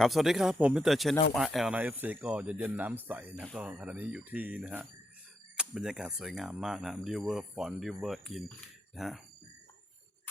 ครับ สวัสดีครับ ผมมิสเตอร์ชแนล RL นะ FC ก็เย็นน้ำใสนะก็ขณะนี้อยู่ที่นะฮะบรรยากาศสวยงามมากนะริเวอร์ฟอนริเวอร์อินนะฮะ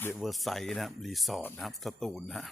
ริเวอร์ไซนะครับรีสอร์ทนะครับสตูลนะฮะ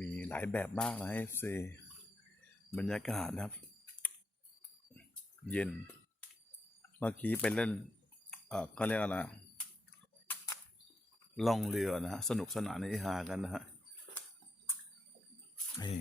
มีหลายแบบมากนะ FC บรรยากาศนะครับ เย็น เมื่อกี้ไปเล่นเอ่อก็เรียกอะไรล่องเรือนะฮะสนุกสนานในฮากันนะฮะ นี่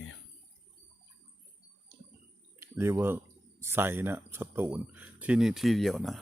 ริเวอร์ไซนะสตูลที่นี่ที่เดียวนะ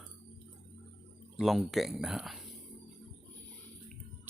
ลองเก่งนะฮะ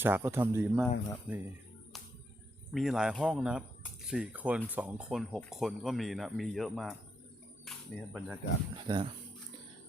ฉากก็ทำดีมากครับนี่ มีหลายห้องนะครับสี่คนสองคนหกคนก็มีนะ มีเยอะมาก นี่บรรยากาศนะ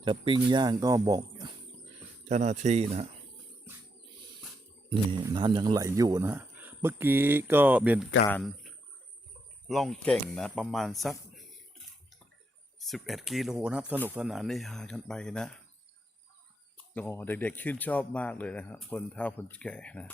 จะปิ้งย่างก็บอกเจ้าหน้าที่นะนี่น้ำยังไหลอยู่นะ เมื่อกี้ก็เป็นการ ล่องเก่งนะ ประมาณสักสิบเอ็ดกิโลนะครับ สนุกสนานนี่หากันไปนะโอ้เด็ก ๆ ชื่นชอบมากเลยนะครับคนเฒ่าคนแก่นะ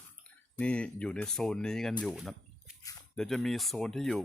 นี่อยู่ในโซนนี้กันอยู่นะ เดี๋ยวจะมีโซนที่อยู่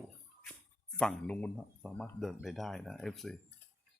ฝั่งนู้นนะสามารถเดินไปได้นะ FC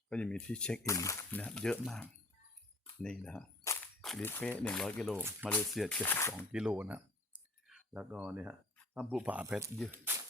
ก็ยังมีที่เช็คอินนะครับเยอะมาก นี่นะฮะลิเป้หนึ่งร้อยกิโลมาเลเซียเจ็ดสิบสองกิโลนะ แล้วก็เนี่ยฮะ ลำพูผาเพชร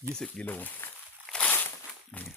ยี่สิบกิโลนี่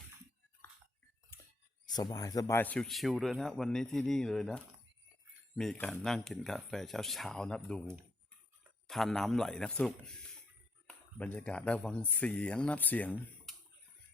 สบายสบายชิวๆเลยนะ วันนี้ที่นี่เลยนะ มีการนั่งกินกาแฟเช้าๆนับดู ทานน้ำไหลนะสนุก บรรยากาศได้ฟังเสียงนับเสียง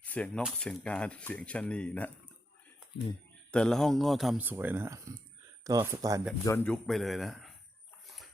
เสียงนกเสียงกาเสียงชะนีนะ นี่ แต่ละห้องก็ทำสวยนะฮะก็สไตล์แบบย้อนยุคไปเลยนะ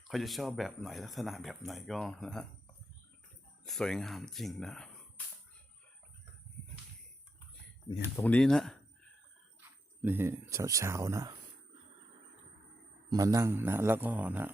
เขาจะชอบแบบไหนลักษณะแบบไหนก็นะฮะ สวยงามจริงนะเนี่ยตรงนี้นะ นี่เช้าๆนะ มานั่งนะ แล้วก็นะ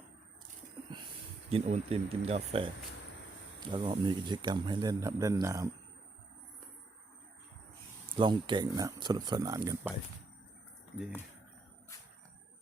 กินโอนตินกินกาแฟ แล้วก็มีกิจกรรมให้เล่นครับเล่นน้ำลองเก่งนะสนุกสนานกันไปดี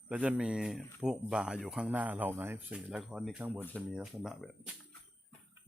แล้วจะมีพวกบาร์อยู่ข้างหน้าเรานะสิแล้วก็นี่ข้างบนจะมีลักษณะแบบ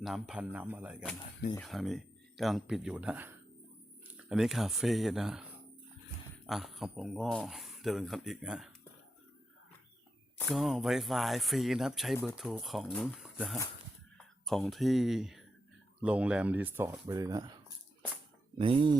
น้ำพันน้ำอะไรกันนะนี่ทางนี้กำลังปิดอยู่นะ อันนี้คาเฟ่นะ อะของผมก็เดินกันอีกนะ ก็ Wi-Fi ฟรีนะครับ ใช้เบอร์โทรของนะของที่โรงแรมรีสอร์ทไปเลยนะ นี่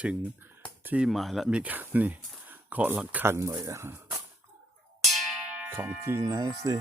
ถึงที่หมายแล้วมีการนี่เคาะระฆังหน่อยนะของจริงนะสิ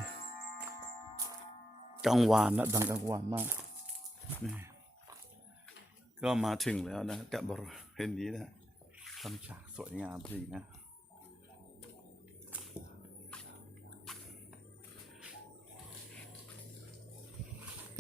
กลางวานนะดังกลางวานมากนี่ก็มาถึงแล้วนะกับบริเวณนี้นะทำฉากสวยงามจริงนะ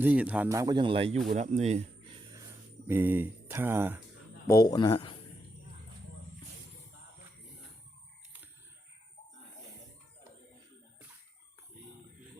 นี่ฐานน้ำก็ยังไหลอยู่นะนี่ มีท่าโป๊ะนะฮะ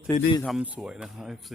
ที่นี่ทำสวยนะครับ FC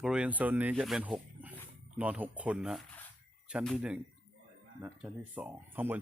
บริเวณโซนนี้จะเป็นหกนอนหกคนนะ ชั้นที่หนึ่งนะชั้นที่สองข้างบน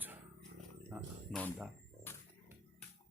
นะนอนได้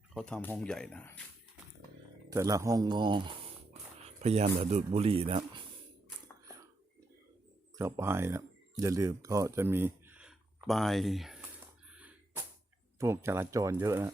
เขาทำห้องใหญ่นะ แต่ละห้องก็พยายามอย่าดูดบุหรี่นะครับป้ายนะอย่าลืมก็จะมีป้ายพวกจราจรเยอะนะ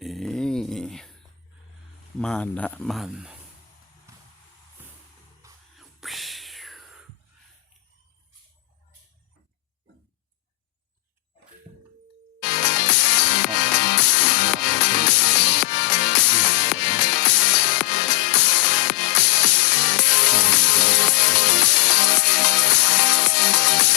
เอ๊ะ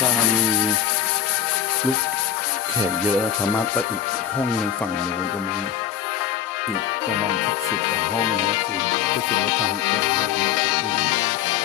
มานนะมันเอาละถ้ามีลูกแขกเยอะสามารถไปอีกห้องหนึ่งฝั่งหนึ่งตรงนี้อีกประมาณสักสิบกว่าห้องนะคือก็คือว่าทางแก่นะ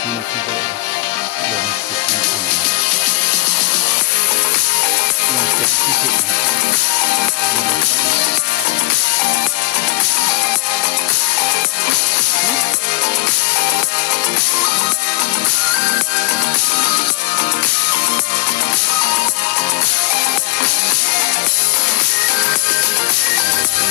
ที่นี่ที่เดิมเดินสิบนาทีที่สุดนะ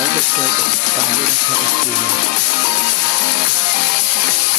I'm going to take a hundred and twenty put.